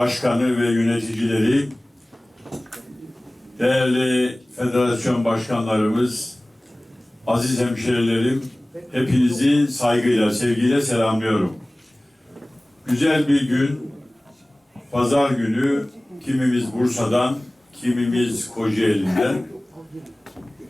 başkanı ve yöneticileri, değerli federasyon başkanlarımız, aziz hemşerilerim, hepinizi saygıyla, sevgiyle selamlıyorum. Güzel bir gün, pazar günü, kimimiz Bursa'dan, kimimiz Kocaeli'den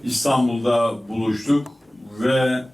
İstanbul'da buluştuk ve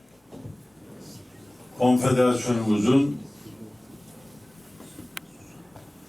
konfederasyonumuzun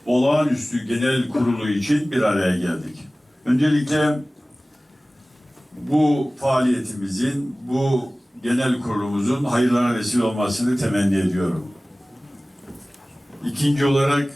olağanüstü genel kurulu için bir araya geldik. Öncelikle bu faaliyetimizin, bu genel kurulumuzun hayırlara vesile olmasını temenni ediyorum. İkinci olarak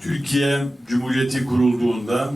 Türkiye Cumhuriyeti kurulduğunda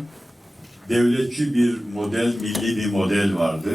devletçi bir model, milli bir model vardı.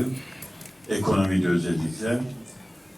Ekonomide özellikle.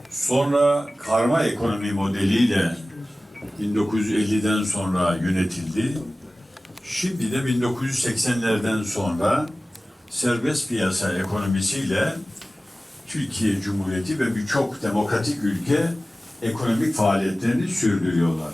Sonra karma ekonomi modeliyle 1950'den sonra yönetildi. Şimdi de 1980'lerden sonra serbest piyasa ekonomisiyle Türkiye Cumhuriyeti ve birçok demokratik ülke ekonomik faaliyetlerini sürdürüyorlar.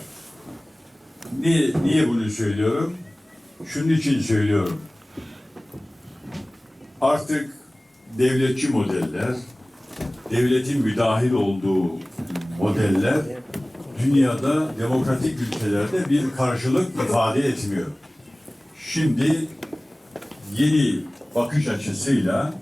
Niye, niye bunu söylüyorum? Şunun için söylüyorum. Artık devletçi modeller, devletin müdahil olduğu modeller dünyada demokratik ülkelerde bir karşılık ifade etmiyor. Şimdi yeni bakış açısıyla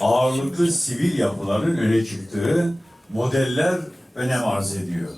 ağırlıklı sivil yapıların öne çıktığı modeller önem arz ediyor.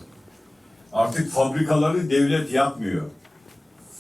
Artık fabrikaları devlet yapmıyor.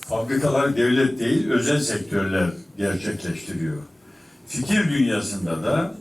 Fabrikaları devlet değil, özel sektörler gerçekleştiriyor. Fikir dünyasında da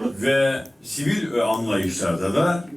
ve sivil anlayışlarda da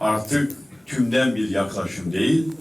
artık tümden bir yaklaşım değil,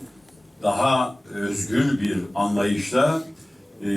daha özgür bir anlayışla e,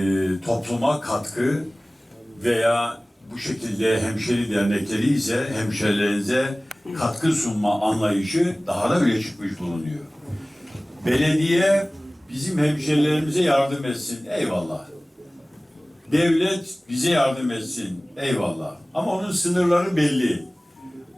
topluma katkı veya bu şekilde hemşeri dernekleri ise hemşerilerinize katkı sunma anlayışı daha da öne çıkmış bulunuyor. Belediye bizim hemşerilerimize yardım etsin. Eyvallah. Devlet bize yardım etsin. Eyvallah. Ama onun sınırları belli.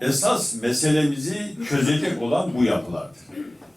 Esas meselemizi çözecek olan bu yapılardır.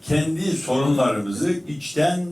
Kendi sorunlarımızı içten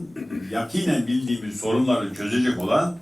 yakinen bildiğimiz sorunları çözecek olan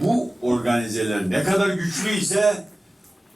bu organizeler ne kadar güçlü ise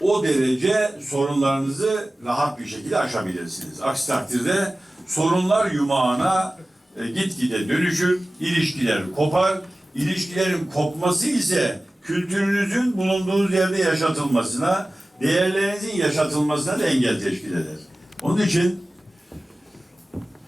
o derece sorunlarınızı rahat bir şekilde aşabilirsiniz. Aksi takdirde sorunlar yumağına e, gitgide dönüşür, ilişkiler kopar. İlişkilerin kopması ise kültürünüzün bulunduğunuz yerde yaşatılmasına, değerlerinizin yaşatılmasına da engel teşkil eder. Onun için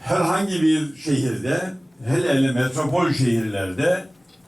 herhangi bir şehirde, hele hele metropol şehirlerde,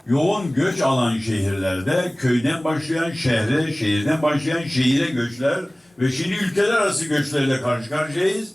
yoğun göç alan şehirlerde, köyden başlayan şehre, şehirden başlayan şehire göçler ve şimdi ülkeler arası göçlerle karşı karşıyayız.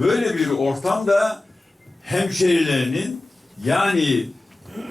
Böyle bir ortamda hemşehrilerinin yani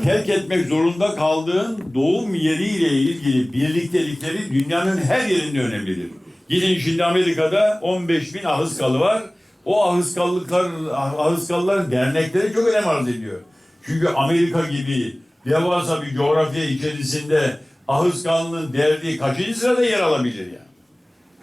terk etmek zorunda kaldığın doğum yeriyle ilgili birliktelikleri dünyanın her yerinde önemlidir. Gidin şimdi Amerika'da 15 bin ahıskalı var. O ahıskallıklar, ahıskalılar dernekleri çok önem arz ediyor. Çünkü Amerika gibi devasa bir coğrafya içerisinde ahıskalının derdi kaçıncı sırada yer alabilir yani.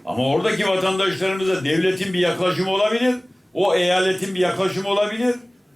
Ama oradaki vatandaşlarımıza devletin bir yaklaşımı olabilir. O eyaletin bir yaklaşımı olabilir.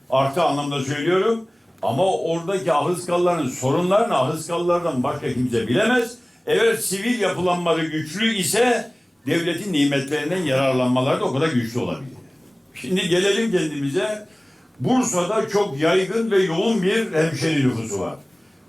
Artı anlamda söylüyorum. Ama oradaki ahıskalların sorunlarını ahıskallardan başka kimse bilemez. Evet sivil yapılanmaları güçlü ise devletin nimetlerinden yararlanmaları da o kadar güçlü olabilir. Şimdi gelelim kendimize. Bursa'da çok yaygın ve yoğun bir hemşeri nüfusu var.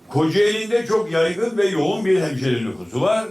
Kocaeli'nde çok yaygın ve yoğun bir hemşeri nüfusu var.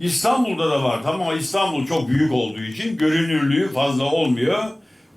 İstanbul'da da var tamam ama İstanbul çok büyük olduğu için görünürlüğü fazla olmuyor.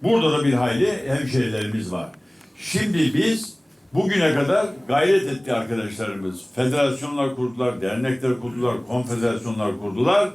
Burada da bir hayli hemşerilerimiz var. Şimdi biz bugüne kadar gayret etti arkadaşlarımız. Federasyonlar kurdular, dernekler kurdular, konfederasyonlar kurdular.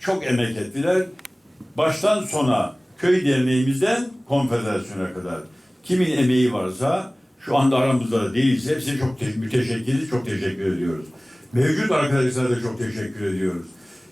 Çok emek ettiler. Baştan sona köy derneğimizden konfederasyona kadar kimin emeği varsa şu anda aramızda da değilse hepsine çok te- müteşekkiriz, çok teşekkür ediyoruz. Mevcut arkadaşlara da çok teşekkür ediyoruz.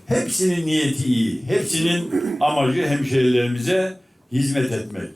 Hepsinin niyeti iyi. Hepsinin amacı hemşehrilerimize hizmet etmek.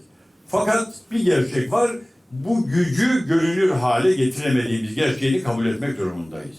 Fakat bir gerçek var. Bu gücü görünür hale getiremediğimiz gerçeğini kabul etmek durumundayız.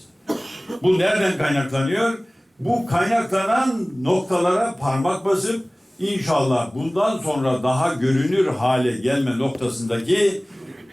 Bu nereden kaynaklanıyor? Bu kaynaklanan noktalara parmak basıp inşallah bundan sonra daha görünür hale gelme noktasındaki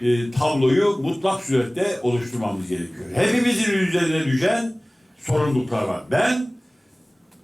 e, tabloyu mutlak surette oluşturmamız gerekiyor. Hepimizin üzerine düşen sorumluluklar var. Ben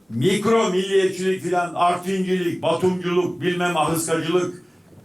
mikro milliyetçilik filan, artvincilik, batumculuk, bilmem ahıskacılık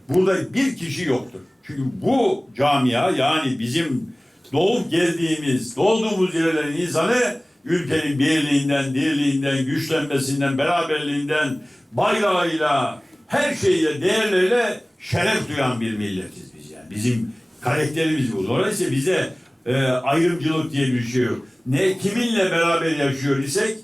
burada bir kişi yoktur. Çünkü bu camia yani bizim doğup geldiğimiz, doğduğumuz yerlerin insanı ülkenin birliğinden, dirliğinden, güçlenmesinden, beraberliğinden, bayrağıyla, her şeyle, değerleriyle şeref duyan bir milletiz biz yani. Bizim karakterimiz bu. Dolayısıyla bize e, ayrımcılık diye bir şey yok. Ne kiminle beraber yaşıyor isek,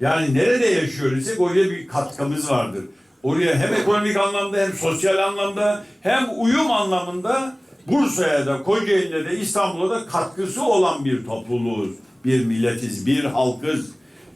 yani nerede yaşıyor isek oraya bir katkımız vardır. Oraya hem ekonomik anlamda hem sosyal anlamda hem uyum anlamında Bursa'ya da Kocaeli'ne de İstanbul'a da katkısı olan bir topluluğuz. Bir milletiz, bir halkız,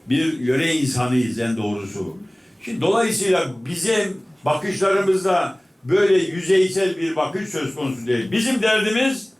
bir yöre insanıyız en doğrusu. Şimdi dolayısıyla bizim bakışlarımızda böyle yüzeysel bir bakış söz konusu değil. Bizim derdimiz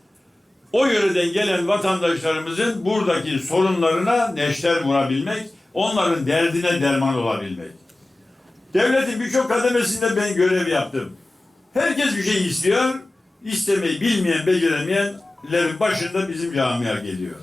o yöreden gelen vatandaşlarımızın buradaki sorunlarına neşter vurabilmek, onların derdine derman olabilmek. Devletin birçok kademesinde ben görev yaptım. Herkes bir şey istiyor, istemeyi bilmeyen, beceremeyenlerin başında bizim camia geliyor.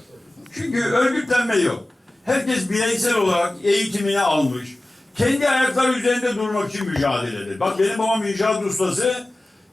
Çünkü örgütlenme yok. Herkes bireysel olarak eğitimini almış, kendi ayakları üzerinde durmak için mücadele eder. Bak benim babam inşaat ustası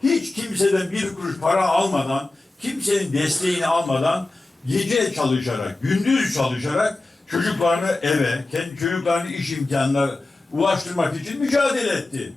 hiç kimseden bir kuruş para almadan, kimsenin desteğini almadan gece çalışarak, gündüz çalışarak çocuklarını eve, kendi çocuklarını iş imkanına ulaştırmak için mücadele etti.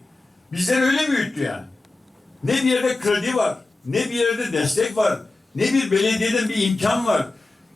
Bizden öyle büyüttü yani. Ne bir yerde kredi var, ne bir yerde destek var, ne bir belediyeden bir imkan var.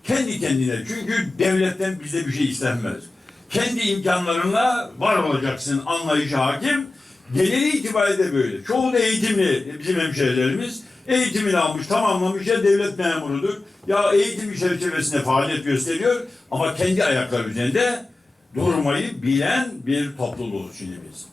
Kendi kendine. Çünkü devletten bize bir şey istenmez. Kendi imkanlarınla var olacaksın anlayışı hakim. Geneli itibariyle böyle. Çoğu da eğitimli bizim hemşehrilerimiz. Eğitimini almış, tamamlamış ya devlet memurudur. Ya eğitim çerçevesinde faaliyet gösteriyor. Ama kendi ayakları üzerinde durmayı bilen bir topluluğuz şimdi biz.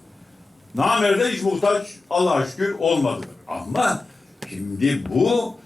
Namerde hiç muhtaç Allah'a şükür olmadı. Ama şimdi bu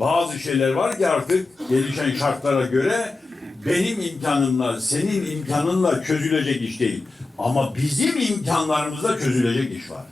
bazı şeyler var ki artık gelişen şartlara göre benim imkanımla, senin imkanınla çözülecek iş değil. Ama bizim imkanlarımızla çözülecek iş var.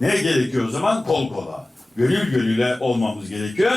Ne gerekiyor o zaman? Kol kola. Gönül gönüle olmamız gerekiyor.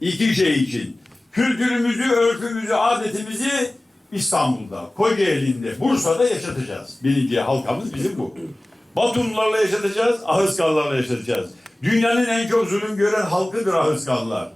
İki şey için. Kültürümüzü, örfümüzü, adetimizi İstanbul'da, Kocaeli'nde, Bursa'da yaşatacağız. Birinci halkamız bizim bu. Batumlularla yaşatacağız, Ahıskallarla yaşatacağız. Dünyanın en çok zulüm gören halkıdır Ahıskallar.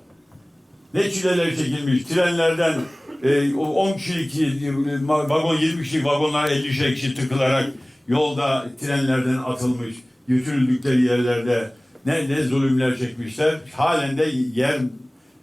Ne çileler çekilmiş, trenlerden e, o 10 kişilik e, vagon 20 kişilik vagonlar 50 kişi tıkılarak yolda trenlerden atılmış, götürüldükleri yerlerde ne ne zulümler çekmişler. Halen de yer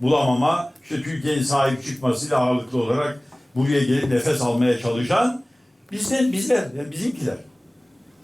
bulamama, işte Türkiye'nin sahip çıkmasıyla ağırlıklı olarak buraya gelip nefes almaya çalışan bizden bizler, yani bizimkiler.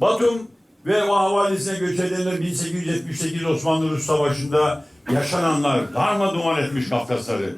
Batum ve o göç edenler 1878 Osmanlı-Rus Savaşı'nda yaşananlar darmadağın etmiş Kafkasları.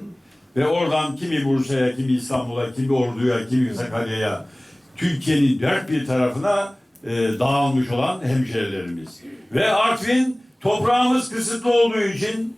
Ve oradan kimi Bursa'ya, kimi İstanbul'a, kimi Ordu'ya, kimi Sakarya'ya, Türkiye'nin dört bir tarafına e, dağılmış olan hemşehrilerimiz. Ve Artvin toprağımız kısıtlı olduğu için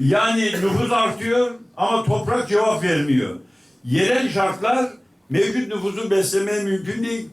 yani nüfus artıyor ama toprak cevap vermiyor. Yerel şartlar mevcut nüfusu beslemeye mümkün değil.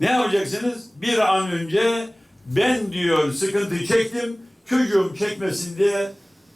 Ne yapacaksınız? Bir an önce ben diyor sıkıntı çektim, çocuğum çekmesin diye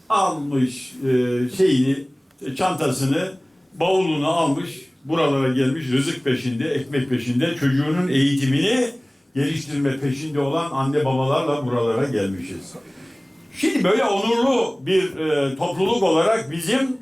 almış e, şeyini, çantasını, bavulunu almış, buralara gelmiş rızık peşinde, ekmek peşinde, çocuğunun eğitimini geliştirme peşinde olan anne babalarla buralara gelmişiz. Şimdi böyle onurlu bir e, topluluk olarak bizim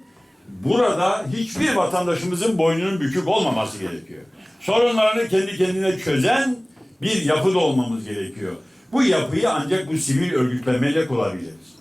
burada hiçbir vatandaşımızın boynunun bükük olmaması gerekiyor. Sorunlarını kendi kendine çözen bir yapıda olmamız gerekiyor. Bu yapıyı ancak bu sivil örgütlenmeyle kurabiliriz.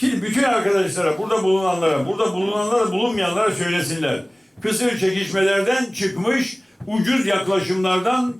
Şimdi bütün arkadaşlara, burada bulunanlara, burada bulunanlara, bulunmayanlara söylesinler. Kısır çekişmelerden çıkmış, ucuz yaklaşımlardan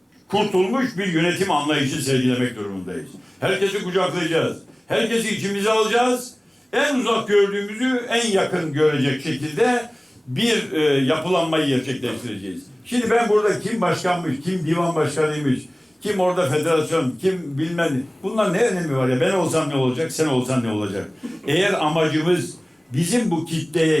kurtulmuş bir yönetim anlayışı sergilemek durumundayız. Herkesi kucaklayacağız. Herkesi içimize alacağız. En uzak gördüğümüzü en yakın görecek şekilde bir e, yapılanmayı gerçekleştireceğiz. Şimdi ben burada kim başkanmış, kim divan başkanıymış, kim orada federasyon, kim bilmem bunlar ne önemi var ya ben olsam ne olacak, sen olsan ne olacak? Eğer amacımız bizim bu kitleye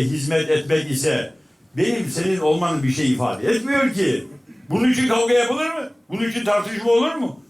hizmet etmek ise benim senin olmanın bir şey ifade etmiyor ki. Bunun için kavga yapılır mı? Bunun için tartışma olur mu?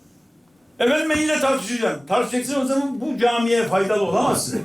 Efendim ben yine tartışacağım. Tartışacaksın o zaman bu camiye faydalı olamazsın.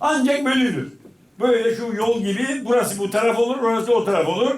Ancak bölünür. böyle şu yol gibi burası bu taraf olur, orası o taraf olur.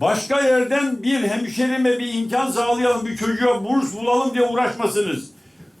Başka yerden bir hemşerime bir imkan sağlayalım, bir çocuğa burs bulalım diye uğraşmasınız.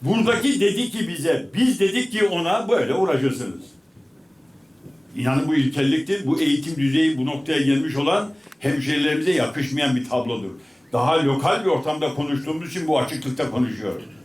Buradaki dedi ki bize, biz dedik ki ona böyle uğraşırsınız. İnanın bu ilkelliktir. Bu eğitim düzeyi bu noktaya gelmiş olan hemşehrilerimize yakışmayan bir tablodur. Daha lokal bir ortamda konuştuğumuz için bu açıklıkta konuşuyoruz.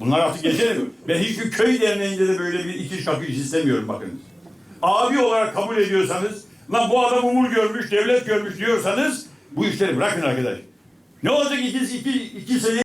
Bunlar artık geçelim. Ben hiçbir köy derneğinde de böyle bir iki şakış istemiyorum bakınız. Abi olarak kabul ediyorsanız, lan bu adam umur görmüş, devlet görmüş diyorsanız bu işleri bırakın arkadaş. Ne olacak iki, iki, iki sene